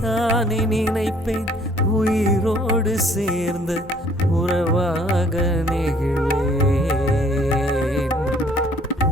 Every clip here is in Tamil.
தானே நினைப்பேன். உயிரோடு சேர்ந்து உறவாக நெகிழ்வேன்.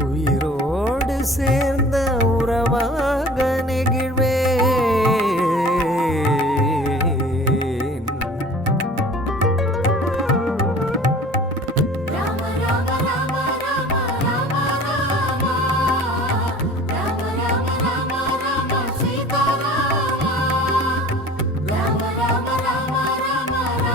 உயிரோடு சேர்ந்த உறவாக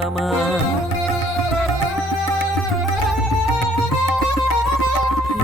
ராமா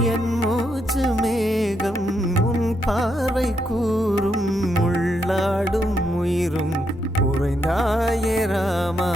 என் மூச்சு மேகம் உன் பார்வை கூறும் உள்ளாடும் உயிரும் உறைந்தாயே ராமா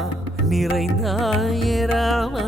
நிறைந்தாயே ராமா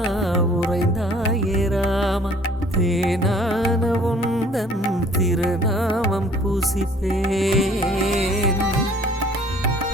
உறைந்தாயே ராமா. தேனான உந்தன் திருநாமம் பூசிப்பேன்.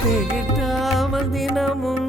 திகட்டாமல் தினமும்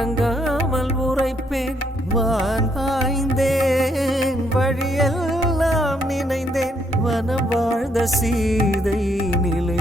உறங்காமல் உரைப்பேன். வான் பாய்ந்தேன். வழியெல்லாம் நினைந்தேன். வனம் வாழ்ந்த சீதை நிலை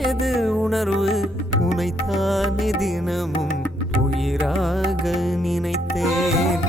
ஏது உணர்வு? உனைத்தானே தினமும் உயிராக நினைத்தேன்.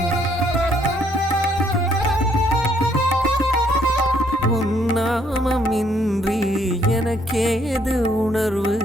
உன்னாமம் இன்றி எனக்கேது உணர்வு?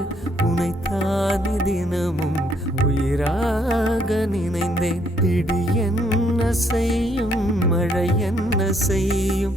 உனைத்தானே தினமும் உயிராக நினைந்தேன். இடி என்ன செய்யும் மழை என்ன செய்யும்?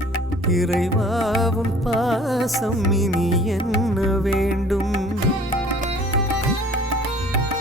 இறைவாவும் பாசம் இனி என்ன வேண்டும்?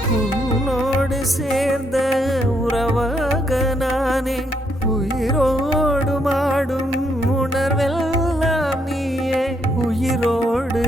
உன்னோடு சேர்ந்த உறவாக நானே உயிரோடு மாடும் உணர்வெல்லாம் நீயே. உயிரோடு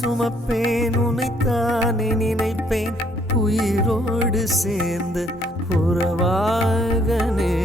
சுமப்பேன் உனைத்தானே நினைப்பேன். உயிரோடு சேர்ந்து உறவாக நெகிழ்வேன்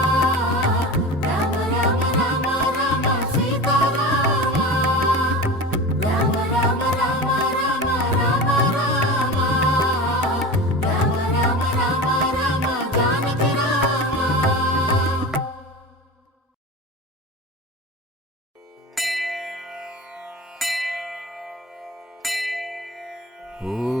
श्रीरामजयम्।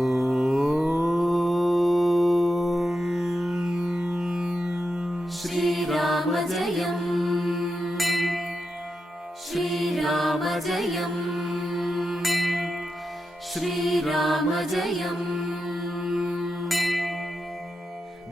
श्रीरामजयम्। श्रीरामजयम्।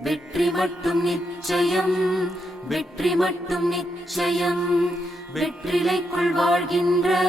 வெற்றி மட்டும் நிச்சயம் வெற்றி மட்டும் நிச்சயம் வெற்றிலைக்குள் வாழ்கின்ற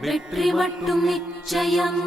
வெற்றி மட்டும் நிச்சயம்.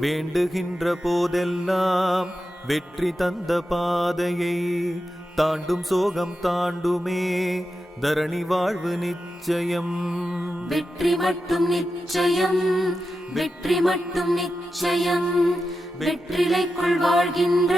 வேண்டுகின்ற போதெல்லாம் வெற்றி தந்த பாதையை தாண்டும் சோகம் தாண்டுமே. தரணி வாழ்வு நிச்சயம். வெற்றி மட்டும் நிச்சயம். வெற்றி மட்டும் நிச்சயம். வெற்றிலைக்குள் வாழ்கின்ற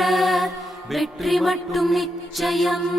வெற்றி மட்டும் நிச்சயம்.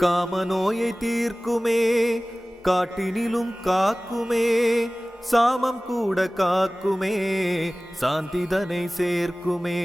காமநோயை தீர்க்குமே காட்டினிலும் காக்குமே. சாமம் கூட காக்குமே சாந்திதனை சேர்க்குமே.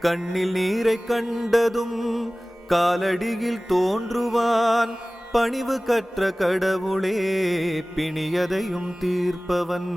கண்ணில் நீரை கண்டதும் காலடியில் தோன்றுவான் பணிவு கற்ற கடவுளே பிணியதையும் தீர்ப்பவன்.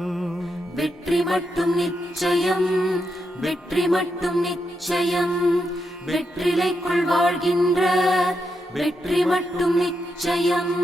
வெற்றி மட்டும் நிச்சயம் வெற்றி மட்டும் நிச்சயம் வெற்றிலைக்குள் வாழ்கின்ற வெற்றி மட்டும் நிச்சயம்.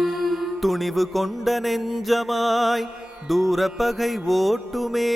துணிவு கொண்ட நெஞ்சமாய் தூரப்பகை ஓட்டுமே.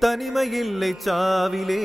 தனிமையில்லை சாவிலே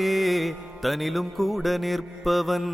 தனிலும் கூட நிற்பவன்.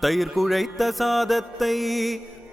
தயிர் குழைத்த சாதத்தை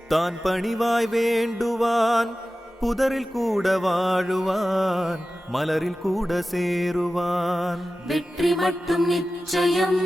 தான் பணிவாய் வேண்டுவான். புதரில் கூட வாழுவான் மலரில் கூட சேருவான். வெற்றி மட்டும் நிச்சயம்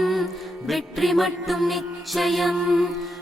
வெற்றி மட்டும் நிச்சயம்.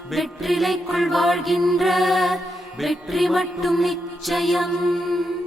வெற்றிலைக்குள் வாழ்கின்ற வெற்றி மட்டும் நிச்சயம்.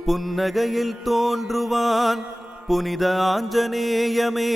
புன்னகையில் தோன்றுவான் புனித ஆஞ்சநேயமே.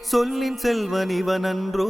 சொல்லின் செல்வன் இவனன்றோ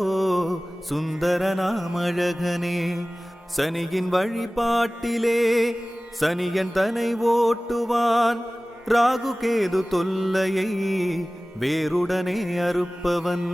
சுந்தரனாமழகனே சனியின் வழிபாட்டிலே சனியன் தனை ஓட்டுவான். ராகு கேது தொல்லையை வேருடனே அறுப்பவன்.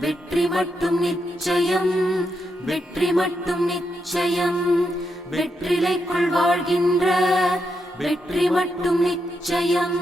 வெற்றி மட்டும் நிச்சயம். வெற்றி மட்டும் நிச்சயம். வெற்றிலைக்குள் வாழ்கின்ற. வெற்றி மட்டும் நிச்சயம்.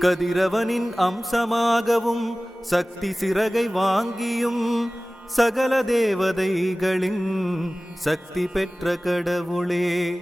கதிரவனின் அம்சமாகவும் சக்தி சிறகை வாங்கியும் சகல தேவதைகளின் சக்தி பெற்ற கடவுளே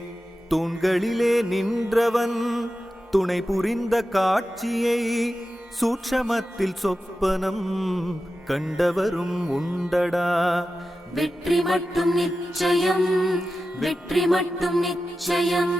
தூண்களிலே நின்றவன் துணை புரிந்த காட்சியை சூட்சமத்தில் சொப்பனம் கண்டவரும் உண்டடா. வெற்றி மட்டும் நிச்சயம் வெற்றி மட்டும் நிச்சயம்.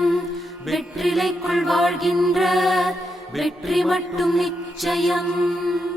வெற்றிலைக்குள் வாழ்கின்ற வெற்றி மட்டும் நிச்சயம்.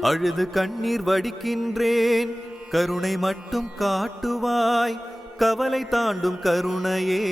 அழுது கண்ணீர் வடிக்கின்றேன் கருணை மட்டும் காட்டுவாய். கவலை தாண்டும் கருணையே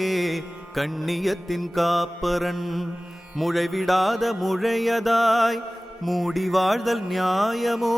கண்ணியத்தின் காப்பரன். முழைவிடாத முழையதாய் மூடி வாழ்தல் நியாயமோ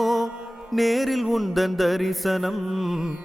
நேரில் உந்தன் தரிசனம்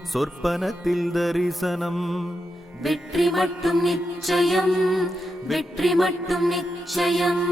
சொற்பனத்தில் தரிசனம். வெற்றி மட்டும் நிச்சயம் வெற்றி மட்டும் நிச்சயம்.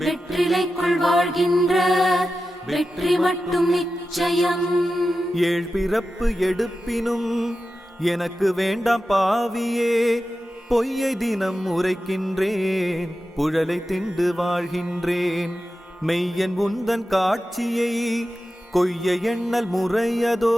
வெற்றிலைக்குள் வாழ்கின்ற வெற்றி மட்டும் நிச்சயம். ஏழ் பிறப்பு எடுப்பினும் எனக்கு வேண்டாம் பாவியே பொய்யை தினம் உரைக்கின்றேன் புழலை திண்டு வாழ்கின்றேன். மெய்யன் உந்தன் காட்சியை கொய்ய எண்ணல் முறையதோ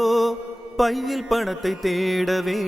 பையில் பணத்தை தேடவே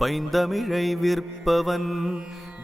பைந்தமிழை விற்பவன்.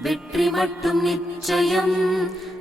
வெற்றி மட்டும் நிச்சயம்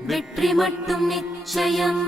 வெற்றி மட்டும் நிச்சயம்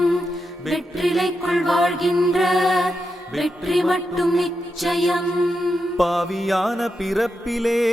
வெற்றிலைக்குள் வாழ்கின்ற வெற்றி மட்டும் நிச்சயம். பாவியான பிறப்பிலே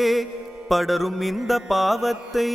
படரும் இந்த பாவத்தை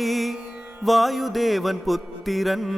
வாயுதேவன் புத்திரன்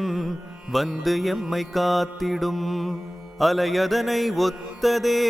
வந்து எம்மை காத்திடும். அலையதனை ஒத்ததே.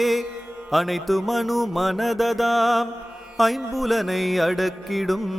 அனைத்து மனு மனததாம். ஐம்புலனை அடக்கிடும்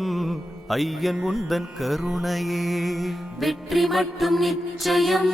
ஐயன் உந்தன் கருணையே. வெற்றி மட்டும் நிச்சயம்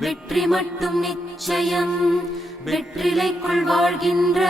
வெற்றி மட்டும் நிச்சயம். வெற்றிலைக்குள் வாழ்கின்ற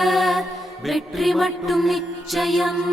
வெற்றி மட்டும் நிச்சயம்.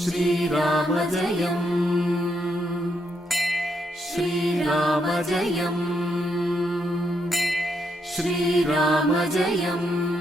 ஸ்ரீராம ஜயம். श्रीराम जयम् श्रीराम जयम्